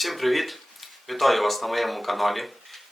Всім привіт! Вітаю вас на моєму каналі.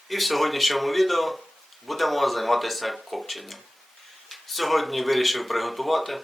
І в сьогоднішньому відео будемо займатися копченням. Сьогодні вирішив приготувати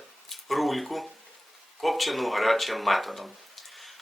рульку копчену гарячим методом.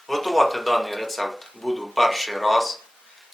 Готувати даний рецепт буду перший раз.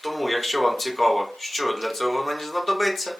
Тому, якщо вам цікаво, що для цього мені знадобиться,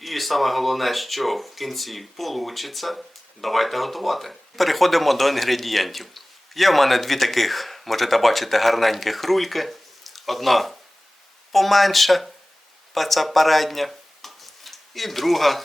і саме головне, що в кінці вийде, давайте готувати. Переходимо до інгредієнтів. Є в мене дві таких, можете бачити, гарненьких рульки. Одна поменше, це передня. І друга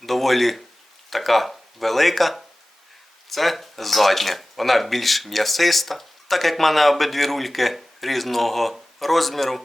доволі така велика. Це задня. Вона більш м'ясиста. Так як в мене обидві рульки різного розміру,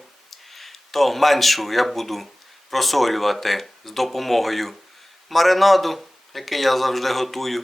то меншу я буду просолювати з допомогою маринаду, який я завжди готую,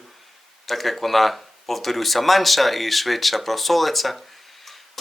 так як вона, повторюся, менша і швидше просолиться.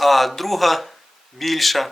А друга більша.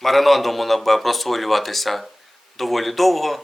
Маринадом вона буде просолюватися доволі довго,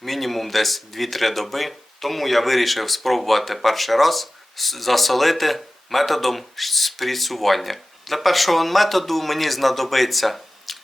мінімум десь 2-3 доби. Тому я вирішив спробувати перший раз засолити методом шприцювання. Для першого методу мені знадобиться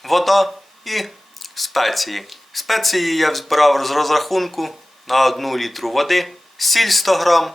вода і спеції. Спеції я збирав з розрахунку на 1 літру води, сіль 100 грам,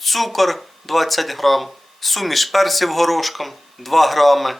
цукор 20 грам, суміш перців горошком 2 грами,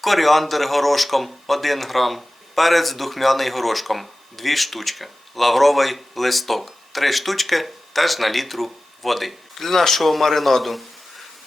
коріандр горошком 1 грам, перець духмяний горошком 2 штучки, лавровий листок 3 штучки теж на літру води. Для нашого маринаду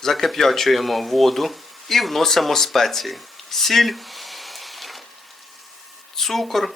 закип'ячуємо воду і вносимо спеції. Сіль, цукор,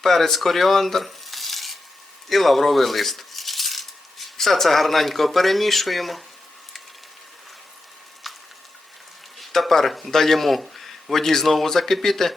перець коріандр і лавровий лист. Все це гарненько перемішуємо. Тепер даємо воді знову закипіти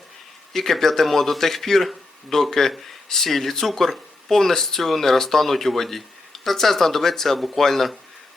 і кип'ятимо до тих пір, доки сіль і цукор повністю не розтануть у воді. На це знадобиться буквально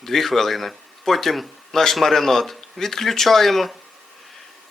2 хвилини. Потім наш маринад відключаємо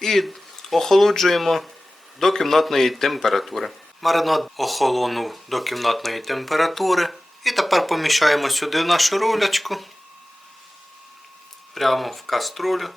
і охолоджуємо до кімнатної температури. Маринад охолонув до кімнатної температури. І тепер поміщаємо сюди нашу рулячку. Прямо в каструлю.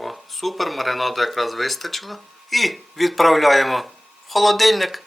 О, супер, маринаду якраз вистачило. І відправляємо в холодильник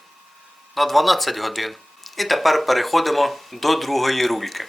на 12 годин. І тепер переходимо до другої рульки.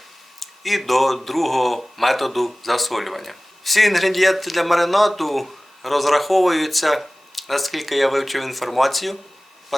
І до другого методу засолювання. Всі інгредієнти для маринаду розраховуються, наскільки я вивчив інформацію.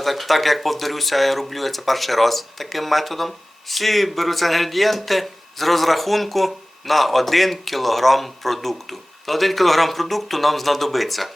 Так, так як повторюся, я роблю це перший раз таким методом. Всі беруться інгредієнти з розрахунку на 1 кг продукту. На 1 кг продукту нам знадобиться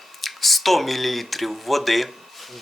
100 мл води,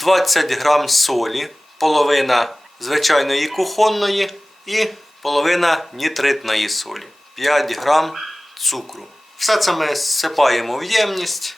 20 г солі, половина звичайної кухонної і половина нітритної солі, 5 г цукру. Все це ми зсипаємо в ємність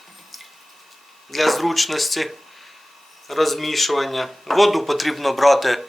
для зручності розмішування. Воду потрібно брати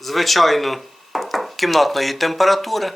звичайну кімнатної температури.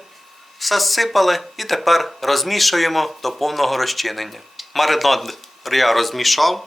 Все зсипали і тепер розмішуємо до повного розчинення. Маринад я розмішав.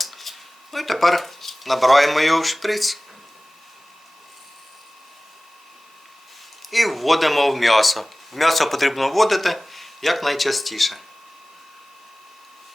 Ну і тепер набираємо його в шприц. І вводимо в м'ясо. В м'ясо потрібно вводити якнайчастіше.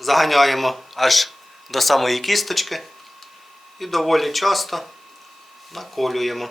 Заганяємо аж до самої кісточки і доволі часто наколюємо.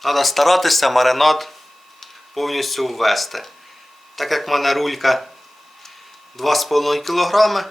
Треба старатися маринад повністю ввести. Так як в мене рулька 2,5 кг,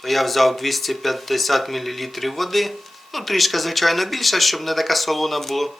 то я взяв 250 мл води. Ну, трішки, звичайно, більше, щоб не таке солоне було.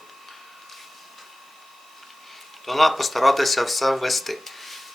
То треба постаратися все ввести.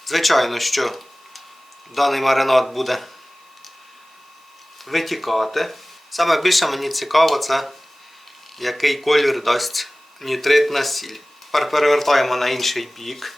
Звичайно, що даний маринад буде витікати. Саме більше мені цікаво, це який колір дасть нітритна сіль. Тепер перевертаємо на інший бік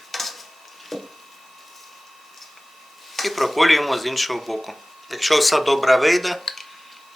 і проколюємо з іншого боку. Якщо все добре вийде,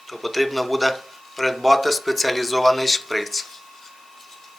то потрібно буде придбати спеціалізований шприц.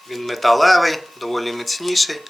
Він металевий, доволі міцніший.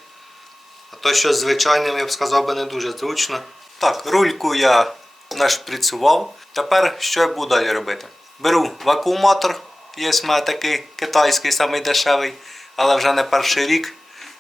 А то, що звичайним, я б сказав би, не дуже зручно. Так, рульку я нашприцював. Тепер що я буду далі робити? Беру вакууматор, є в мене такий китайський, самий дешевий, але вже не перший рік.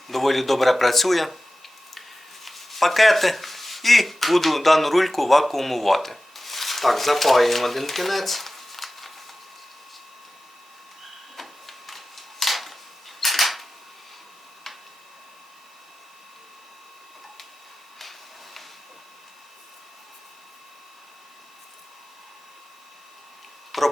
Доволі добре працює. Пакети і буду дану рульку вакуумувати. Так, запаюємо один кінець.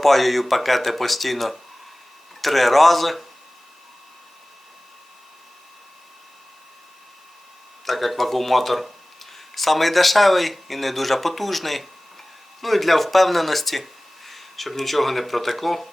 Пропаюю пакети постійно три рази. Так як вакууматор самий дешевий і не дуже потужний. Ну і для впевненості, щоб нічого не протекло.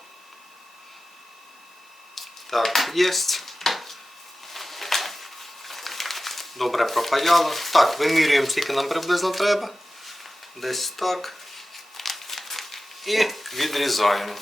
Так, є. Добре пропаяло. Так, вимірюємо, скільки нам приблизно треба. Десь так. І відрізаємо.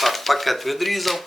Так, пакет відрізав.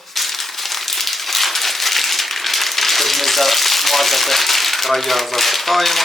Щоб не замазати края завертаємо.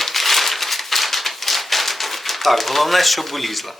Так, головне, щоб улізла.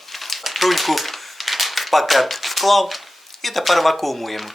Рульку в пакет вклав і тепер вакуумуємо.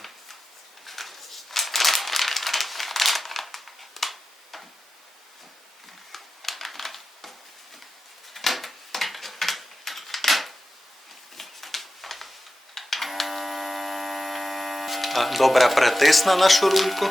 Добре притисне нашу рульку.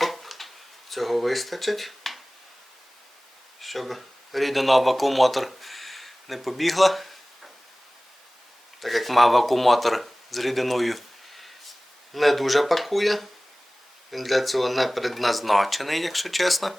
Оп. Цього вистачить, щоб рідина в не побігла. Так як має вакууматор з рідиною не дуже пакує. Він для цього не предназначений, якщо чесно.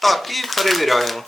Так, і перевіряємо,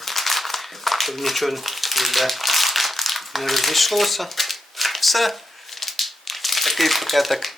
щоб нічого ніде не розійшлося. Все. Такий пакетик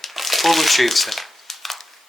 получився.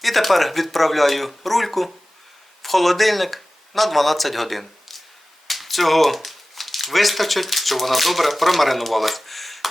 І тепер відправляю рульку в холодильник на 12 годин. Цього вистачить, щоб вона добре промаринувалась.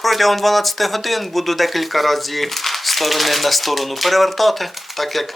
Протягом 12 годин буду декілька разів з сторони на сторону перевертати, так як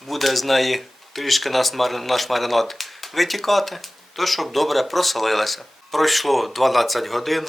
буде з неї трішки наш маринад витікати, то щоб добре просолилася. Пройшло 12 годин.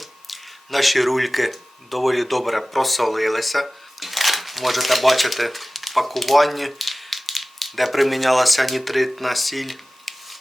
Наші рульки доволі добре просолилися. Можете бачити в пакуванні, де примінялася нітритна сіль.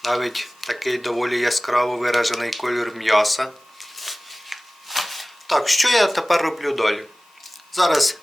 Навіть такий доволі яскраво виражений кольор м'яса. Так, що я тепер роблю далі? Зараз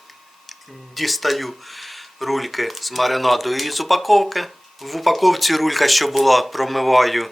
дістаю рульки з маринаду і з упаковки. В упаковці рулька, що була, промиваю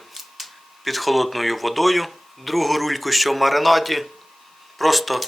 під холодною водою. Другу рульку, що в маринаді, просто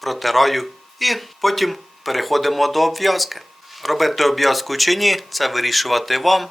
протираю. І потім переходимо до обв'язки. Робити обв'язку чи ні, це вирішувати вам.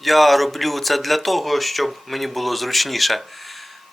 Я роблю це для того, щоб мені було зручніше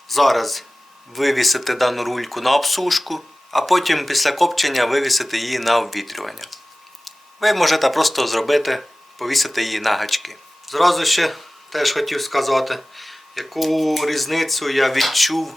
зараз вивісити дану рульку на обсушку, а потім після копчення вивісити її на обвітрювання. Ви можете просто зробити, повісити її на гачки. Зразу ще теж хотів сказати, яку різницю я відчув,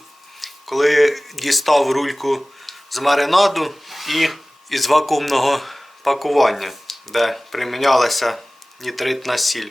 коли дістав рульку з маринаду і із вакуумного пакування, де примінялася нітритна сіль.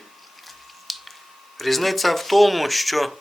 Різниця в тому, що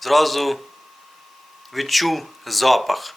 зразу відчув запах,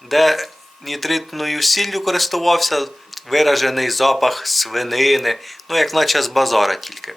де нітритною сіллю користувався, виражений запах свинини, ну як наче з базара тільки.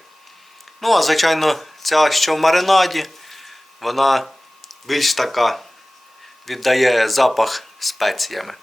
Ну, а звичайно, ця, що в маринаді, вона більш така віддає запах спеціями.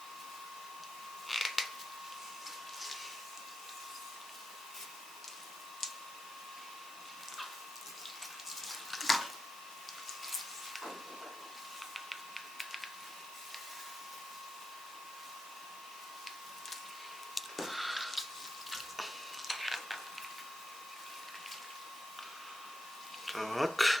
Так.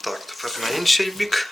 Так, тепер на інший бік.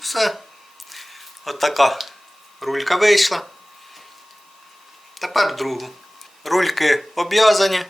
Все. От така рулька вийшла. Тепер другу. Рульки обв'язані.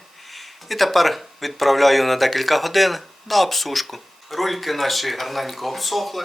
І тепер відправляю на декілька годин на обсушку. Рульки наші гарненько обсохли.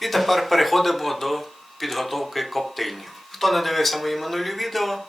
І тепер переходимо до підготовки коптильні. Хто не дивився мої минулі відео,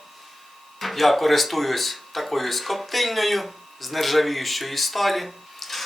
я користуюсь такою коптильнею з нержавіючої сталі.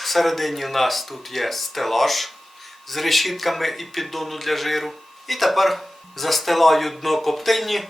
Всередині у нас тут є стелаж з решітками і піддону для жиру. І тепер застилаю дно коптильні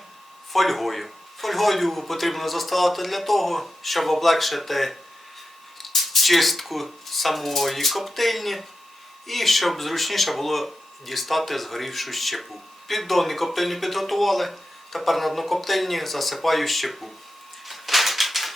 фольгою. Фольгою потрібно застилати для того, щоб облегшити чистку самої коптильні і щоб зручніше було дістати згорівшу щепу. Піддон і коптильню підготували. Тепер на дно коптильні засипаю щепу.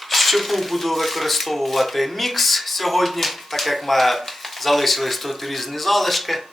Щепу буду використовувати мікс сьогодні, так як мене залишились тут різні залишки.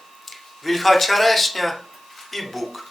Вільга черешня і бук.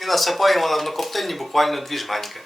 І насипаємо на дно коптильні буквально дві жменьки.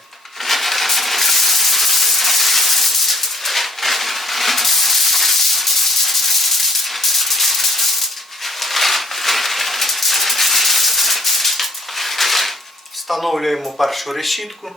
Встановлюємо першу решітку.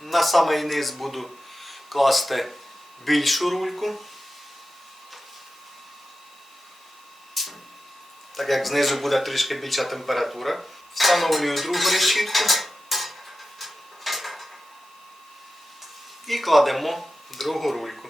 На самий низ буду класти більшу рульку. Так як знизу буде трішки більша температура. Встановлюю другу решітку. І кладемо другу рульку.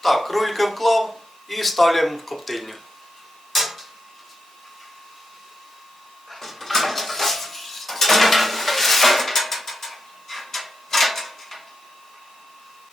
Так, рульки вклав і ставляємо в коптильню.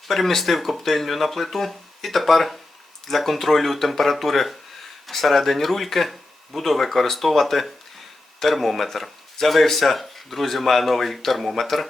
Перемістив коптильню на плиту і тепер для контролю температури всередині рульки буду використовувати термометр. З'явився, друзі, мене новий термометр,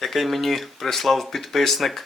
який мені прислав підписник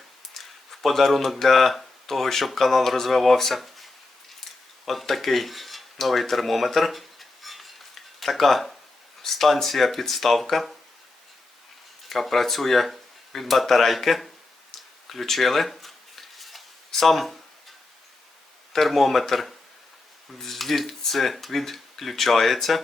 в подарунок для того, щоб канал розвивався. От такий новий термометр. Така станція підставка, яка працює від батарейки. Включили. Сам термометр звідси відключається.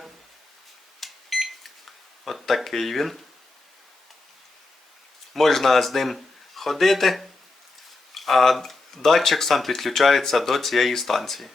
От такий він. Можна з ним ходити, а датчик сам підключається до цієї станції.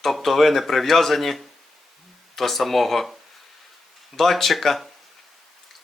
Тобто ви не прив'язані до самого датчика.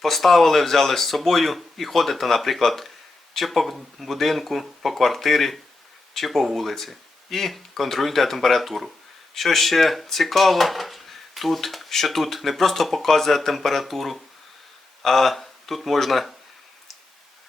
Поставили, взяли з собою і ходите, наприклад, чи по будинку, по квартирі, чи по вулиці. І контролюйте температуру. Що ще цікаво, тут, що тут не просто показує температуру, а тут можна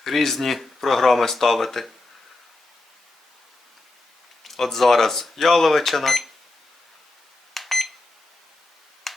різні програми ставити. От зараз яловичина.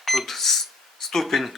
Тут ступінь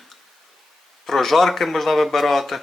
прожарки можна вибирати.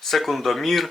Секундомір.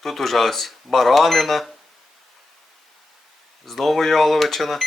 Тут уже ось баранина. Знову яловичина.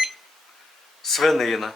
Свинина.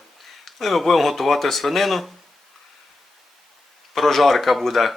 Ну і ми будемо готувати свинину. Прожарка буде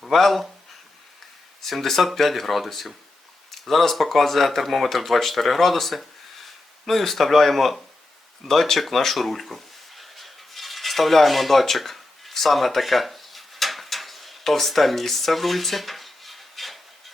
вел 75 градусів. Зараз показує термометр 24 градуси. Ну і вставляємо датчик в нашу рульку. Вставляємо датчик в саме таке товсте місце в рульці.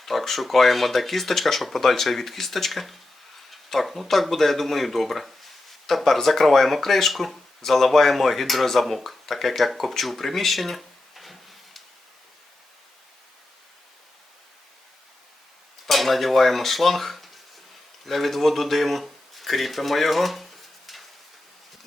Так, шукаємо де кісточка, щоб подальше від кісточки. Так, ну так буде, я думаю, добре. Тепер закриваємо кришку, заливаємо гідрозамок, так як я копчу в приміщенні. Тепер надіваємо шланг для відводу диму, кріпимо його.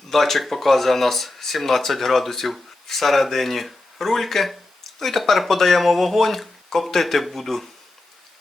Датчик показує у нас 17 градусів всередині рульки. Ну і тепер подаємо вогонь. Коптити буду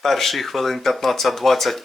перші хвилин 15-20,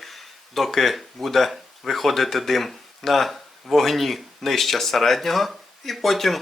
доки буде виходити дим на вогні нижче середнього. І потім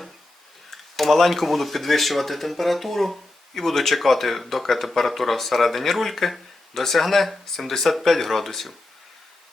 помаленьку буду підвищувати температуру і буду чекати, доки температура всередині рульки досягне 75 градусів.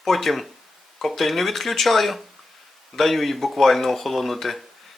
Потім коптильню відключаю Даю їй буквально охолонути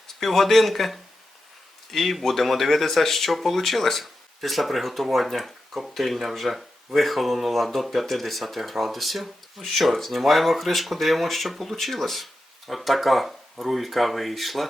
з півгодинки. І будемо дивитися, що вийшло. Після приготування коптильня вже вихолонула до 50 градусів. Ну що, знімаємо кришку, дивимося, що вийшло. От така рулька вийшла.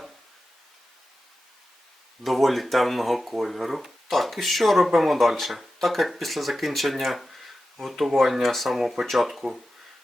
Доволі темного кольору. Так, і що робимо далі? Так як після закінчення готування самого початку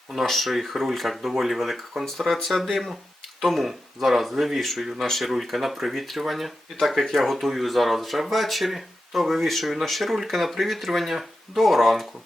у наших рульках доволі велика концентрація диму. Тому зараз вивішую наші рульки на провітрювання. І так як я готую зараз вже ввечері, то вивішую наші рульки на провітрювання до ранку.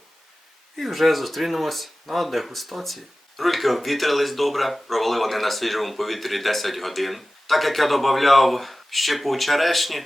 І вже зустрінемось на дегустації. Рульки обвітрились добре, провели вони на свіжому повітрі 10 годин. Так як я додавав щепу черешні,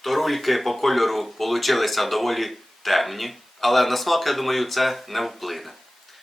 то рульки по кольору получилися доволі темні. Але на смак, я думаю, це не вплине.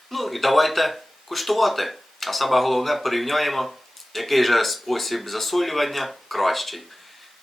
Ну і давайте куштувати. А саме головне порівняємо, який же спосіб засолювання кращий.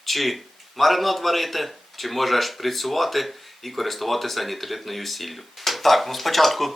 Чи маринад варити, чи може шприцювати і користуватися нітритною сіллю. Так, ну спочатку,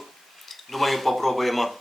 думаю, попробуємо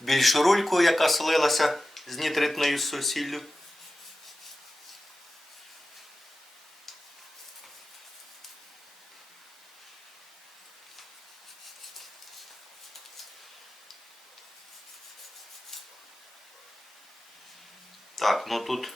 більшу рульку, яка солилася з нітритною сіллю. Так, ну тут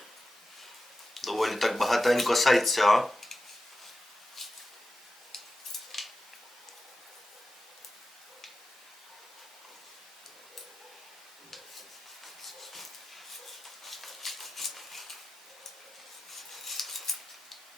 доволі так багатенько сайця.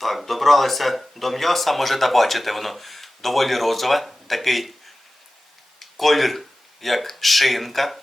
Так, добралися до м'яса, можете бачити, воно доволі розове, такий колір, як шинка.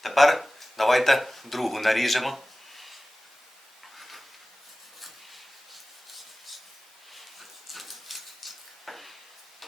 Тепер давайте другу наріжемо.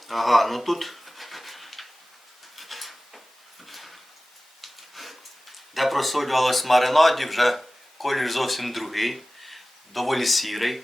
Ага, ну тут. Де просолювалось маринаді, вже колір зовсім другий, доволі сірий.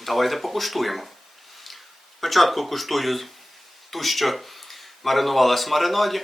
Давайте покуштуємо. Спочатку куштую ту, що маринувалась в маринаді.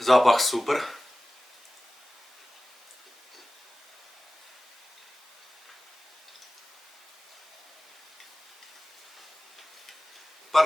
Запах супер.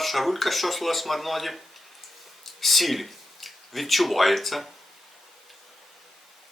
Перша рулька, що в маринаді. Сіль відчувається.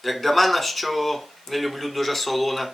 Як для мене, що не люблю дуже солоне,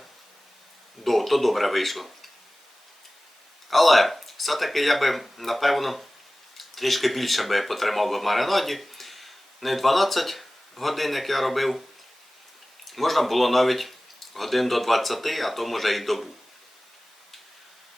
до, то добре вийшло. Але все-таки я би, напевно, трішки більше би потримав би в маринаді. Не 12 годин, як я робив. Можна було навіть годин до 20, а то може і добу.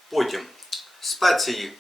Потім спеції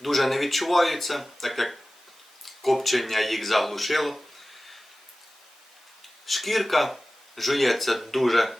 дуже не відчуваються, так як копчення їх заглушило. Шкірка жується дуже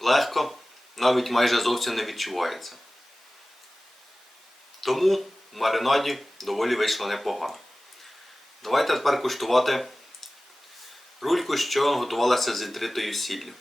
легко, навіть майже зовсім не відчувається. Тому в маринаді доволі вийшло непогано. Давайте тепер куштувати рульку, що готувалася з відритою сіллю.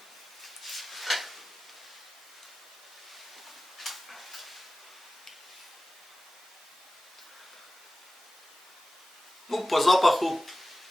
Ну, по запаху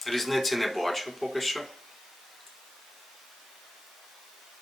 різниці не бачу поки що.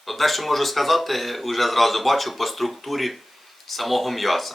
Одне, що можу сказати, вже зразу бачу по структурі самого м'яса.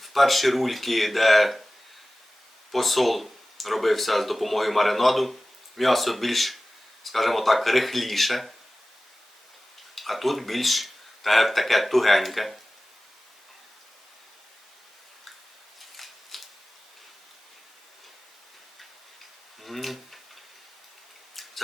В першій рульки, де посол робився з допомогою маринаду, м'ясо більш, скажімо так, рихліше, а тут більш таке тугеньке.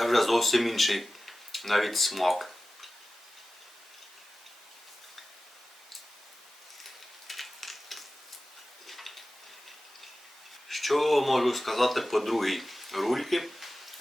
Це вже зовсім інший навіть смак. Що можу сказати по другій рульці,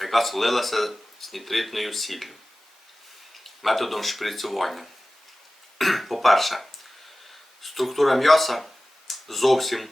яка солилася з нітритною сіллю методом шприцювання. По-перше, структура м'яса зовсім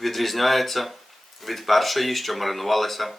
відрізняється від першої, що маринувалася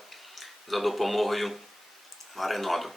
за допомогою маринаду.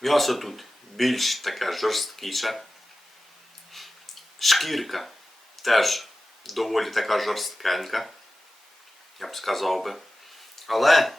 М'ясо тут більш таке жорсткіше. Шкірка теж доволі така жорсткенька, я б сказав би. Але,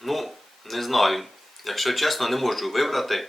ну, не знаю, якщо чесно, не можу вибрати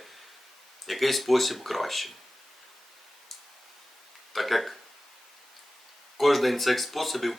який спосіб кращий. Так як кожен з цих способів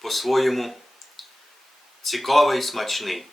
по-своєму цікавий, смачний.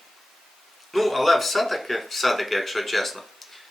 Ну, але все-таки, все-таки, якщо чесно,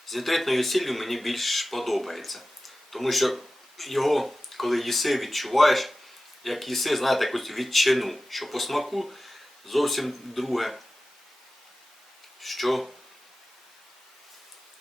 з нітритною сіллю мені більш подобається. Тому що його, коли їси, відчуваєш, як їси, знаєте, якусь відчину, що по смаку зовсім друге, що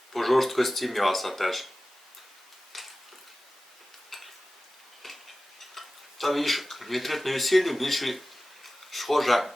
по жорсткості м'яса теж. Та більш нітритною сіллю більше схоже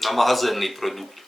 на магазинний продукт.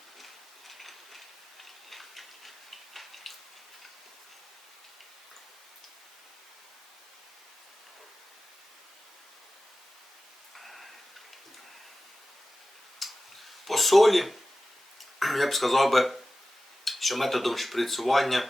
Солі, я б сказав би, що методом шприцювання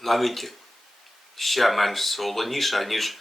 навіть ще менш солоніша, ніж,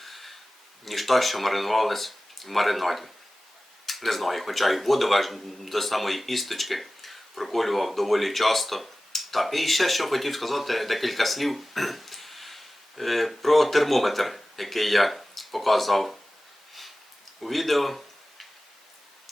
ніж та, що маринувалась в маринаді. Не знаю, хоча і воду аж до самої кісточки проколював доволі часто. Так, і ще що хотів сказати декілька слів е, про термометр, який я показував у відео.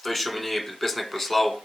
Той, що мені підписник прислав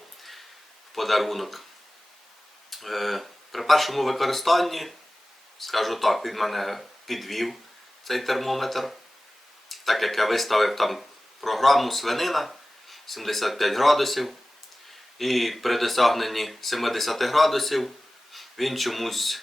в подарунок. Е, При першому використанні, скажу так, він мене підвів цей термометр. Так як я виставив там програму свинина 75 градусів. І при досягненні 70 градусів він чомусь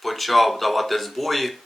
почав давати збої.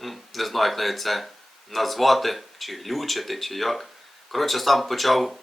Ну, Не знаю, як навіть це назвати, чи глючити, чи як. Коротше, сам почав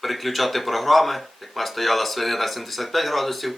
переключати програми. Як мене стояла свинина 75 градусів,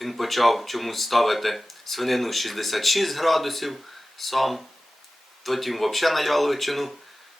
він почав чомусь ставити свинину 66 градусів сам. Потім взагалі на яловичину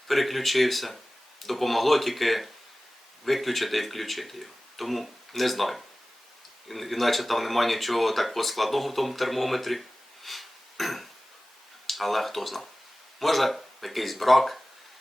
переключився. Допомогло тільки виключити і включити його. Тому не знаю. Іначе там немає нічого такого складного в тому термометрі. Але хто знає. Може якийсь брак.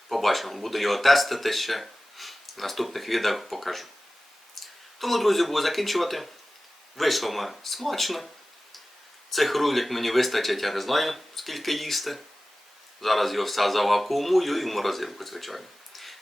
Побачимо. Буду його тестити ще. В наступних відео покажу. Тому, друзі, буду закінчувати. Вийшло в смачно. Цих рулік мені вистачить, я не знаю, скільки їсти. Зараз його все завакуумую і в морозилку, звичайно,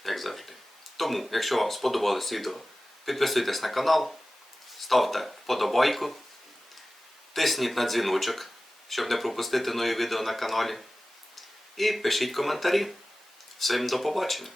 як завжди. Тому, якщо вам сподобалось відео, підписуйтесь на канал, ставте вподобайку, тисніть на дзвіночок, щоб не пропустити нові відео на каналі. І пишіть коментарі. Всім до побачення!